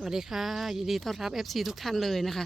สวัสดีค่ะ ยินดีต้อนรับ FC ทุกท่านเลยนะคะ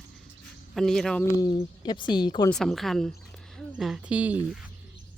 วันนี้เรามี FC คนสำคัญนะที่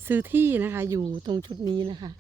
ซื้อที่นะคะอยู่ตรงจุดนี้นะคะ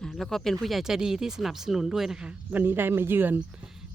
อ่าแล้วก็เป็นผู้ใหญ่ใจดีที่สนับสนุนด้วยนะคะ วันนี้ได้มาเยือน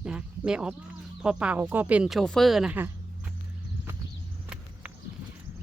นะแม่ออฟพ่อเป่าก็เป็นโชเฟอร์นะคะ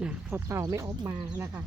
นะพ่อเป่าไม่ออฟมานะคะ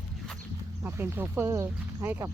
มาเป็นโชเฟอร์ให้กับ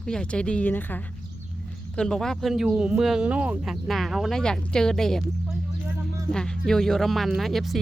ผู้ใหญ่ใจดีนะคะ พิ่นบอกว่าเพิ่นอยู่เมืองนอกนะหนาวนะอยากเจอแดดนะอยู่เยอรมันนะ FC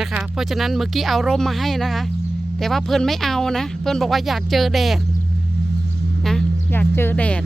นะคะ เพราะฉะนั้นเมื่อกี้เอาร่มมาให้นะคะ แต่ว่าเพิ่นไม่เอานะ เพิ่นบอกว่าอยากเจอแดดนะอยากเจอแดด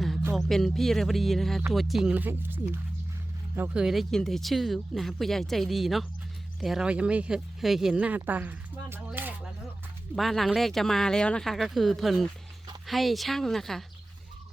อ่าก็ เป็นพี่เรวดีนะคะ ตัวจริงนะคะ FC เราเคยได้ยินแต่ชื่อนะคะผู้ใหญ่ใจดีเนาะแต่เรายังไม่เคยเคยเห็นหน้าตา บ้านหลังแรกแล้วเนาะบ้านหลังแรกจะมาแล้วนะคะ ก็คือเพิ่นให้ช่างนะคะ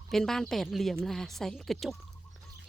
เป็นบ้านแปดเหลี่ยมนะคะ ใส่กระจก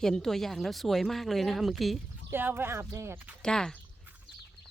เห็นตัวอย่างแล้วสวยมากเลยนะคะ เมื่อกี้จะเอาไปอาบแดดจ้า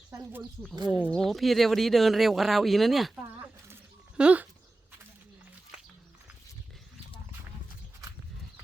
ชั้นบนสุดโอ้โหพี่เรวดีเดินเร็วกว่าเราอีกนะเนี่ยฟ้าฮะ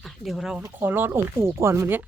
อะ เดี๋ยวเราขอรอดองค์ปู่ก่อนวันเนี้ย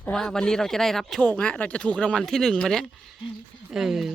เพราะว่าวันนี้เราจะได้รับโชคฮะ เราจะถูกรางวัลที่หนึ่งวันเนี้ยเออ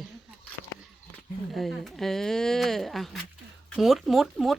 เออ เออเอมุดมุดมุด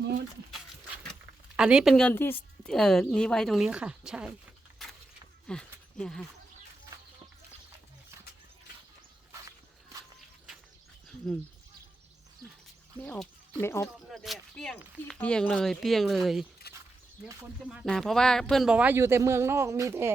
อันนี้เป็นเงินที่ เออนี้ไว้ตรงนี้ค่ะ ใช่ อะ เนี่ยค่ะไม่ออกไม่ออกเปี้ยงเปี้ยงเลย เปี้ยงเลย นจะมานะเพราะว่าเพื่อนบอกว่าอยู่แต่เมืองนอกมีแต่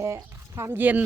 ความเย็น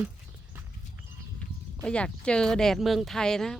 ก็อยากเจอแดดเมืองไทยนะ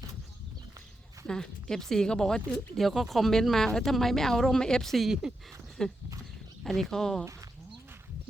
นะเอฟซีก็บอกว่าเดี๋ยวก็คอมเมนต์มาเอ้ยทำไมไม่เอาร่มมาเอฟซีอันนี้ก็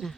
นะ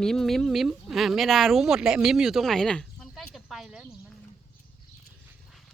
มิมมิมมิมอ่าแม่ดารู้หมดแหละมิมอยู่ตรงไหนน่ะมันใกล้จะไปแล้วนี่มัน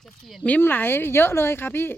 จะเปลี่ยนมิมหลายเยอะเลยค่ะพี่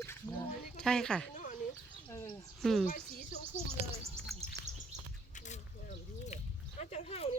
ใช่ค่ะเอออืม ใบสีชมพูเลยอืมงามดีอะน่าจะห้าวนี่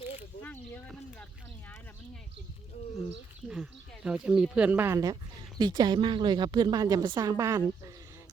นะคือดำฟูไปเบุ้ห้างเดียวให้มันแบบมันย้ายแล้วมันใหญ่เป็นที่เออือมอะเราจะมีเพื่อนบ้านแล้ว ดีใจมากเลยครับ เพื่อนบ้านจะมาสร้างบ้าน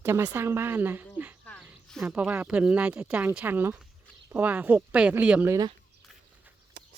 จะมาสร้างบ้านนะค่ะนะเพราะว่าเพิ่นนายจะจ้างช่างเนาะเพราะว่าหกแปดเหลี่ยมเลยนะ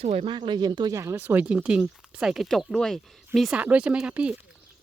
สวยมากเลยเห็นตัวอย่างแล้วสวยจริง ๆ ใส่กระจกด้วย มีสระด้วยใช่ไหมครับพี่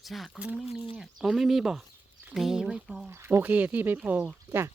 ฉากคงไม่มีอะอ๋อไม่มีบ่ที่ไม่พอ โอเคที่ไม่พอจ้ะเ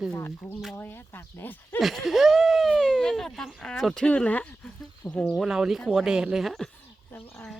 ออฉากคุมร้อยอะตากแดดแล้วก็ทำอายสดชื่นนะฮะ โอ้โห เรานี่กลัวแดดเลยฮะ ทำอาย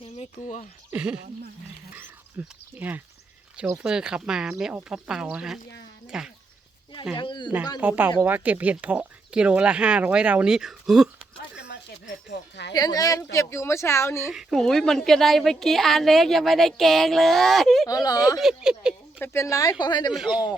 ยังไม่กลัวร้อนมากนะครับเนี่ยโชเฟอร์ขับมาไม่ออกพอเป่าอะฮะยานะจ้ะอย่านะอย่างอื่นนะบ้านหนูพอเป่าบอกว่าเก็บเห็ดเพาะกิโลละห้าร้อยเรานี้ก็จะมาเก็บเห็ดถกขายเห็นแอนเก็บอยู่เมื่อเช้านี้หูยมันก็ได้เมื่อกี้อันเล็กยังไม่ได้แกงเลย เออเหรอ ไม่เป็นไรขอให้ได้มันออก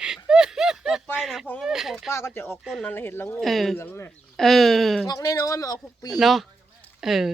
ต่อไปนะของของป้าก็จะออกต้นนั้นเห็นแล้วงงเหลืองน่ะเออออกแน่นอนมันออกทุกปีเนาะเออ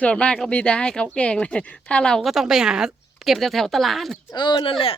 ส่วนมากก็มีแต่ให้เขาแกงเลยถ้าเราก็ต้องไปหาเก็บแถวๆตลาด เออนั่นแหละ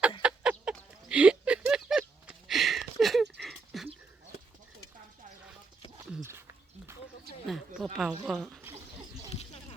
นะพ่อเปาก็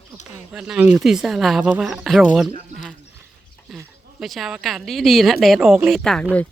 พ่อเปาก็นั่งอยู่ที่ศาลาเพราะว่าร้อนนะคะอะเมื่อเช้าอากาศดีดีๆนะแดดออกเลยตากเลย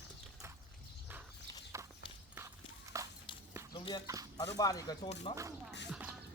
โรงเรียนอนุบาลเอกชนเนาะ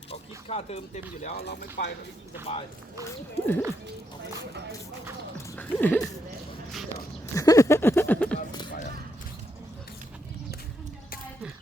เขาคิดค่าเทอมเต็มอยู่แล้ว เราไม่ไปเขาก็ยิ่งสบาย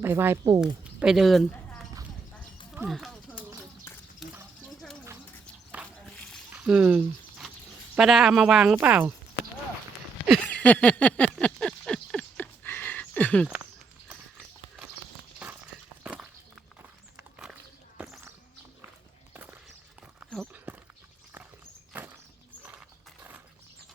ไปไหว้ปู่ไปเดินอะอืมประดาเอามาวางหรือเปล่า อ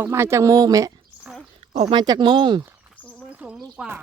อกมาจากโมงแม่ออกมาจากโมงมาสองโมงกว่า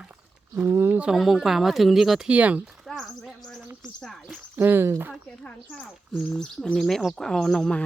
อืมสองโมงกว่ามาถึงนี่ก็เที่ยง จ้าแวะมานำสุดสาย เออข้าวแกทานข้าว อืมวันนี้แม่ออฟก็เอาหน่อไม้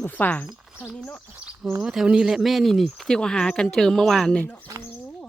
มาฝาก เท่านี้เนาะโอ้แถวนี้แหละแม่นี่นี่ที่ก็หากันเจอเมื่อวานเนี่ยเนาะ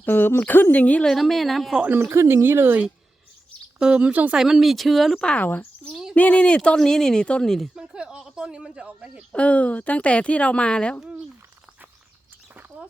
โอ้เออ มันขึ้นอย่างนี้เลยนะแม่น้ำเพาะน่ะมันขึ้นอย่างนี้เลยออ มันสงสัยมันมีเชื้อหรือเปล่าอะมีนี่นี่นี่ต้นนี้นี่นี่ต้นนี้นี่ มันเคยออกต้นนี้มันจะออกได้เห็ดเออ ตั้งแต่ที่เรามาแล้ว อืมโอ้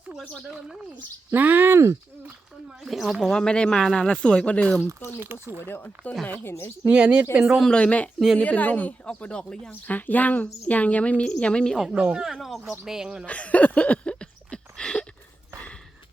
สวยกว่าเดิมนะนี่นั่นอืมต้นไม้ไม่เอาบอกว่าไม่ได้มานานละสวยกว่าเดิม ต้นนี้ก็สวยเดี๋ยวต้นไหนเห็นไอ้นี่อันนี้เป็นร่มเลยแม่นี่อันนี้เป็นร่มสีอะไรออกไปดอกหรือยังฮะยังยังยังไม่มียังไม่มีออกดอกข้างหน้าเนาะออกดอกแดงอะเนาะ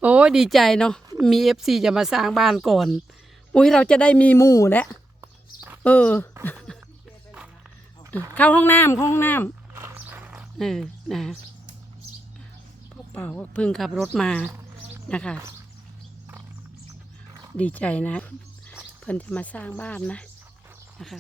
โอ้ยดีใจเนาะมีเอฟซีจะมาสร้างบ้านก่อน อุ้ยเราจะได้มีหมู่แล้วเออ เข้าห้องน้ำเข้าห้องน้ำเออนะพ่อ เปล่าเพิ่งขับรถมานะคะ ดีใจนะ เพิ่นจะมาสร้างบ้านนะนะคะ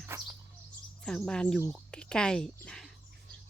สร้างบ้านอยู่ใกล้ๆนะ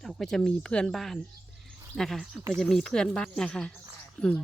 เราก็จะมีเพื่อนบ้านนะคะ เราก็จะมีเพื่อนบ้านนะคะ อืม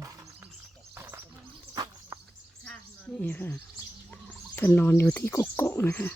นี่ค่ะจะนอนอยู่ที่กกๆนะคะ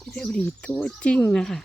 พี่เดวดีตัวจริงนะคะ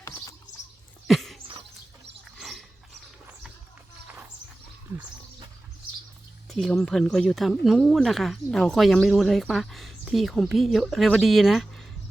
ที่ของเพิ่นก็อยู่ทำนู้นนะคะ เราก็ยังไม่รู้เลยว่า ที่ของพี่เยอะเรวดีนะ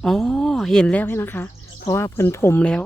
อ๋อเห็นแล้วนะคะ เพราะว่าเพิ่นถมแล้ว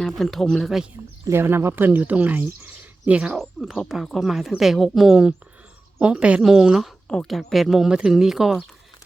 นะเพิ่นถมแล้วก็เห็นแล้วนะว่าเพิ่นอยู่ตรงไหนนี่ค่ะพ่อเปาก็มาตั้งแต่หกโมงอ๋อแปดโมงเนาะออกจากแปดโมงมาถึงนี่ก็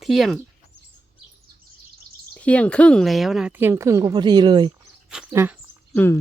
เที่ยง เที่ยงครึ่งแล้วนะเที่ยงครึ่งก็พอดีเลย นะอืม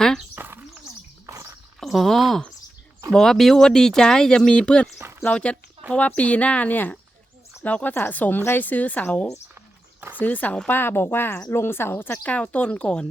ฮะอ๋อ บอกว่าบิวว่าดีใจจะมีเพื่อนเราจะเพราะว่าปีหน้าเนี่ย เราก็สะสมได้ซื้อเสา ซื้อเสาป้าบอกว่าลงเสาสักเก้าต้นก่อน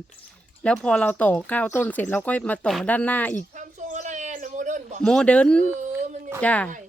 แล้วพอเราต่อเก้าต้นเสร็จเราก็มาต่อด้านหน้าอีกทำทรงอะไรนะโมเดิร์นบอกโมเดิร์นเออมันยังจ้ะไง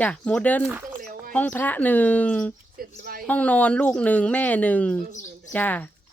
จ้ะโมเดิร์นต้องเร็วไว้ห้องพระหนึ่งเสร็จไว้ห้องนอนลูกหนึ่งแม่หนึ่งจ้า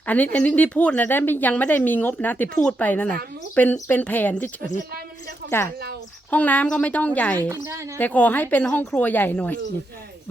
อันนี้อันนี้ที่พูดนะได้ไม่ยังไม่ได้มีงบนะแต่พูดไปนั่นนะเป็นเป็นแผนเฉไม่ยเป็นไรมันจะควา มจ้ะฝันเราๆห้องน้ำก็ไม่ต้องใหญ่แต่ขอให้เป็นห้องครัวใหญ่หน่อย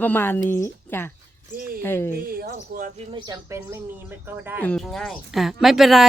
ประมาณนี้จ้ะ ที่เออ ที่ห้องครัวพี่ไม่จำเป็นไม่มีไม่ก็ได้อืมง่ายอะไม่เป็นไร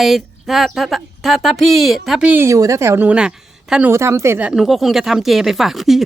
ถ้าถ้าถ้าถ้าถ้าพี่ถ้าพี่อยู่แถวๆหนูน่ะ ถ้าหนูทำเสร็จอะหนูก็คงจะทำเจไปฝากพี่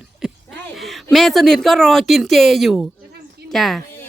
ได้แม่สนิทก็รอกินเจอยู่จ้าพี่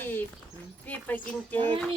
พี่ไปกินเจ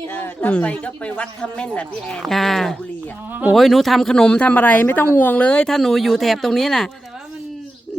เอ่อถ้าไปก็ไปวัดทำแม่นน่ะพี่แอนจ้าที่ลพบุรีอะโอ้ยหนูทำขนมทำอะไรไม่ต้องห่วงเลย ถ้าหนูอยู่แถบตรงนี้น่ะแต่ว่ามัน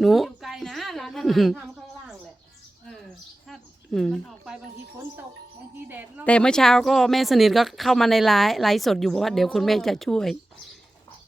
หนู อยู่ไกลนะร้านทอาหารำทำข้างล่างแหละเออถ้าอืม มันออกไปบางทีฝนตกบางทีแดดร้อนแต่เมื่อเช้าก็แม่สนิทก็เข้ามาในไลฟ์ไลฟ์สดอยู่บอกว่าเดี๋ยวคุณแม่จะช่วย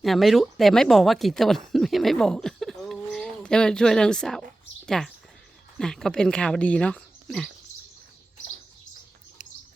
อะไม่รู้ แต่ไม่บอกว่ากี่ต้น ไม่ไม่บอกโอ้จะมาช่วยเรื่องเสาจ้ะนะก็เป็นข่าวดีเนาะนะ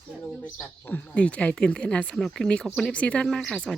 ไม่ลงไปตัดผมมา ดีใจตื่นเต้นนะสำหรับคลิปนี้ขอบคุณเอฟซีท่านมากค่ะสวัสดี